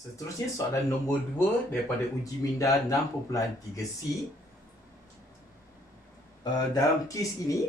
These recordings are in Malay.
Seterusnya soalan nombor 2 daripada uji minda 6.3C. Uh, dalam kes ini,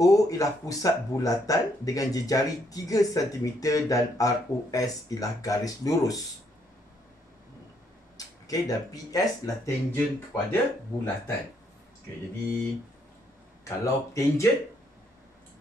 O ialah pusat bulatan dengan jejari 3 cm dan ROS ialah garis lurus. Okey dan PS ialah tangent kepada bulatan. Okey jadi kalau tangent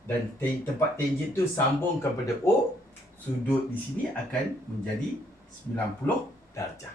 dan te- tempat tangent tu sambung kepada O, sudut di sini akan menjadi 90 darjah.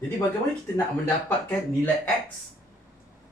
Jadi bagaimana kita nak mendapatkan nilai X?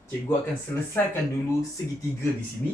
Cikgu akan selesaikan dulu segitiga di sini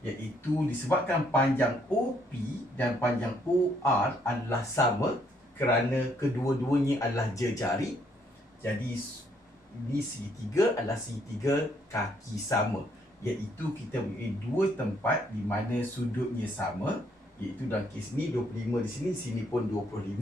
iaitu disebabkan panjang OP dan panjang OR adalah sama kerana kedua-duanya adalah jejari. Jadi ini segitiga adalah segitiga kaki sama iaitu kita mempunyai dua tempat di mana sudutnya sama iaitu dalam kes ni 25 di sini sini pun 25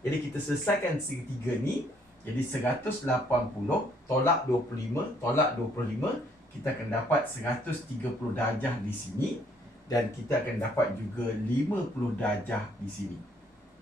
jadi kita selesaikan segitiga ni jadi 180 tolak 25 tolak 25 kita akan dapat 130 darjah di sini dan kita akan dapat juga 50 darjah di sini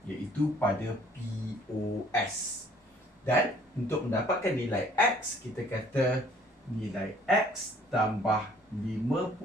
iaitu pada POS dan untuk mendapatkan nilai X kita kata nilai X tambah 50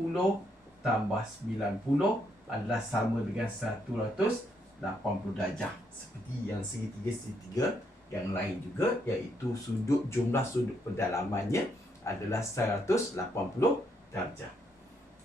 tambah 90 adalah sama dengan 180 darjah seperti yang segitiga-segitiga yang lain juga iaitu sudut jumlah sudut pendalamannya adalah 180 darjah.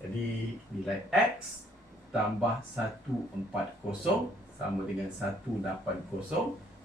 Jadi nilai X tambah 140 sama dengan 180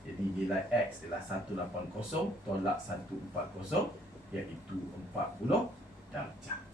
jadi nilai X adalah 180 tolak 140 iaitu 40 darjah.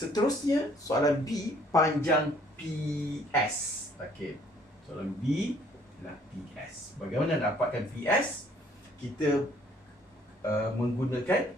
Seterusnya soalan B panjang PS. Okey. Soalan B adalah PS. Bagaimana nak dapatkan PS? Kita uh, menggunakan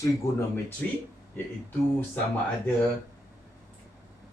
trigonometri iaitu sama ada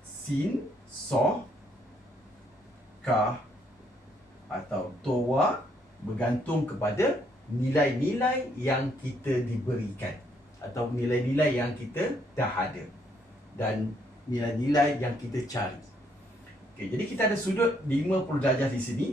sin, so, ka atau toa bergantung kepada nilai-nilai yang kita diberikan atau nilai-nilai yang kita dah ada dan nilai-nilai yang kita cari. Okey, jadi kita ada sudut 50 darjah di sini.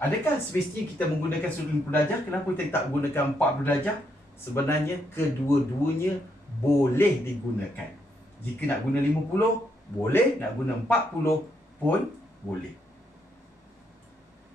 Adakah semestinya kita menggunakan sudut 50 darjah? Kenapa kita tak menggunakan 40 darjah? Sebenarnya kedua-duanya boleh digunakan. Jika nak guna 50, boleh. Nak guna 40 pun boleh.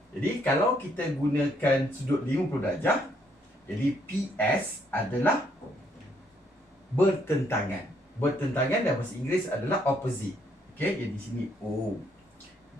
Jadi kalau kita gunakan sudut 50 darjah, jadi PS adalah bertentangan bertentangan dalam bahasa Inggeris adalah opposite. Okey, jadi sini O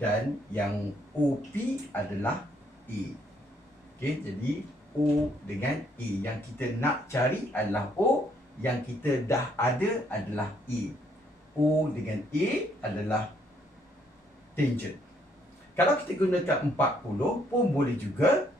dan yang OP adalah A. Okey, jadi O dengan A yang kita nak cari adalah O, yang kita dah ada adalah A. O dengan A adalah tangent. Kalau kita gunakan 40 pun boleh juga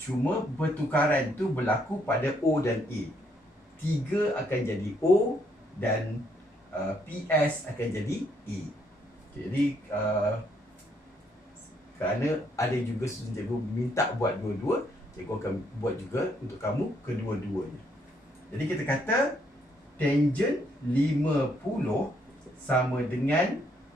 cuma pertukaran tu berlaku pada O dan A. 3 akan jadi O, dan uh, PS akan jadi E. Jadi uh, kerana ada juga student cikgu minta buat dua-dua, cikgu akan buat juga untuk kamu kedua-duanya. Jadi kita kata tangent 50 sama dengan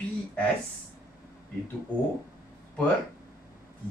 PS iaitu O per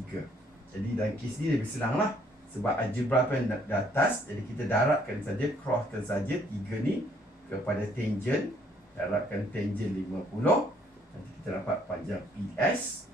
3. Jadi dalam kes ni lebih senang lah sebab algebra tu yang di atas jadi kita daratkan saja crosskan saja tiga ni kepada tangent. Daratkan tangent 50 nanti kita dapat panjang PS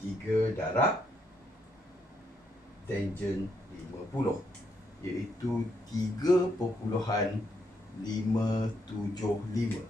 tiga darat tangent 50 iaitu 3.575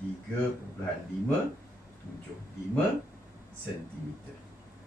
3.575 sentimeter.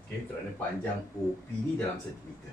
Okey, kerana panjang OP ni dalam sentimeter.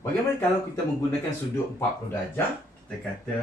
Bagaimana kalau kita menggunakan sudut 40 darjah? Kita kata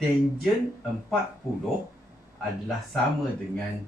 tangent 40 adalah sama dengan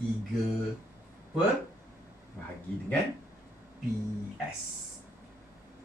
3 per bahagi dengan PS.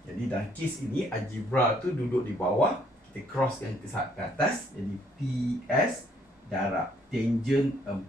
Jadi dalam kes ini algebra tu duduk di bawah, kita crosskan ke atas jadi PS darab tangent 40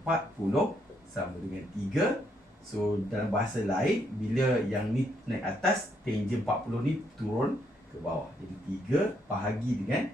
sama dengan 3 So dalam bahasa lain bila yang ni naik atas tangent 40 ni turun ke bawah. Jadi 3 bahagi dengan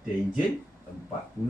tangent 40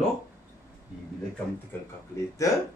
Jadi bila kamu tekan kalkulator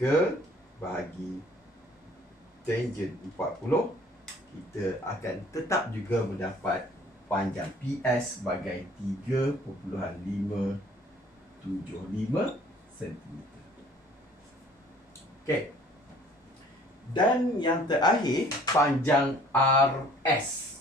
3 bahagi tangent 40 kita akan tetap juga mendapat panjang PS sebagai 3.575 cm. Okey. Dan yang terakhir panjang RS.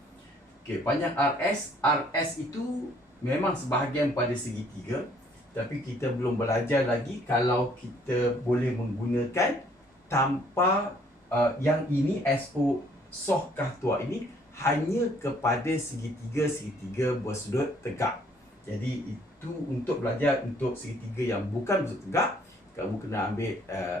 Okey, panjang RS, RS itu memang sebahagian pada segitiga tapi kita belum belajar lagi kalau kita boleh menggunakan tanpa uh, yang ini SO sohkah tua ini hanya kepada segitiga-segitiga bersudut tegak. Jadi itu untuk belajar untuk segitiga yang bukan bersudut tegak, kamu kena ambil uh,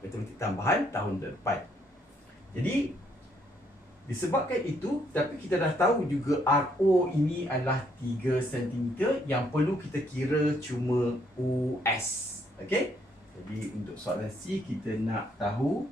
matematik tambahan tahun depan. Jadi disebabkan itu tapi kita dah tahu juga RO ini adalah 3 cm yang perlu kita kira cuma US. Okey? Jadi untuk soalan C kita nak tahu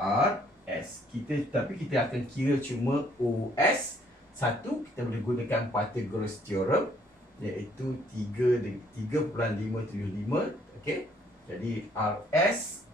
RS. Kita tapi kita akan kira cuma OS. Satu kita boleh gunakan Pythagoras theorem iaitu 3 3.575 okey. Jadi RS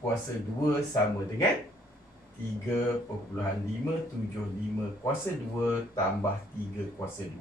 kuasa 2 sama dengan 3.575 kuasa 2 tambah 3 kuasa 2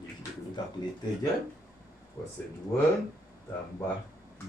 Jadi kita guna kalkulator je. Kuasa 2 tambah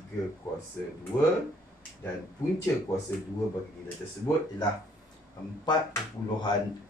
3 kuasa 2 Dan punca kuasa 2 bagi nilai tersebut ialah 4.667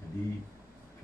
Jadi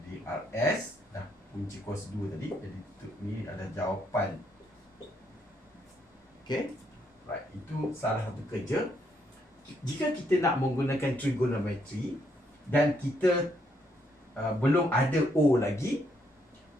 di RS dah punca kuasa 2 tadi Jadi ni ada jawapan. Okay Right, itu salah satu kerja. Jika kita nak menggunakan trigonometry dan kita uh, belum ada O lagi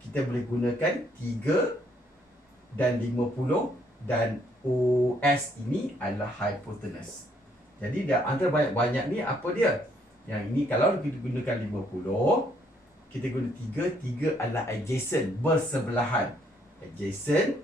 kita boleh gunakan 3 dan 50 dan OS ini adalah hypotenuse. Jadi dia antara banyak-banyak ni apa dia? Yang ini kalau kita gunakan 50 kita guna 3 3 adalah adjacent bersebelahan. Adjacent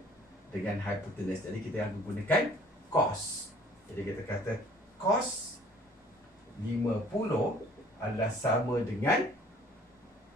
dengan hypotenuse. Jadi kita akan gunakan cos jadi kita kata cos 50 adalah sama dengan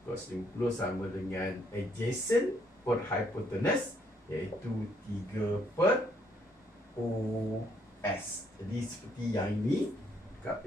cos 50 sama dengan adjacent per hypotenuse iaitu 3 per OS. Jadi seperti yang ini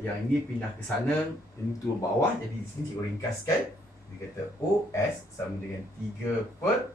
yang ini pindah ke sana ini turun bawah jadi di sini cikgu ringkaskan. Dia kata OS sama dengan 3 per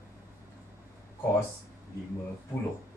cos 50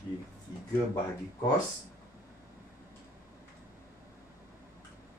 jadi 3 bahagi cos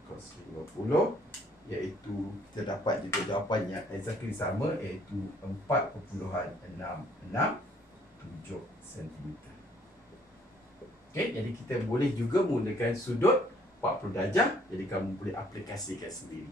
cos 50 iaitu kita dapat juga jawapan yang exactly sama iaitu 4.667 cm. Okey, jadi kita boleh juga menggunakan sudut 40 darjah jadi kamu boleh aplikasikan sendiri.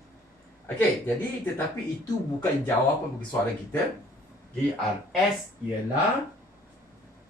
Okey, jadi tetapi itu bukan jawapan bagi soalan kita. Okey, RS ialah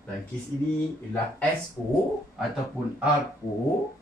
dalam kes ini ialah SO ataupun RO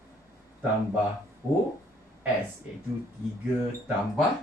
tambah O S iaitu 3 tambah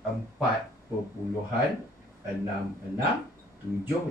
4.667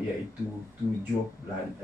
iaitu 7.667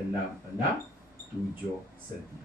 cm.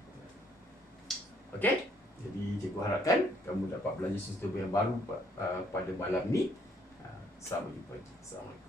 Okey? Jadi cikgu harapkan kamu dapat belajar sesuatu yang baru uh, pada malam ni. Uh, selamat jumpa. Assalamualaikum.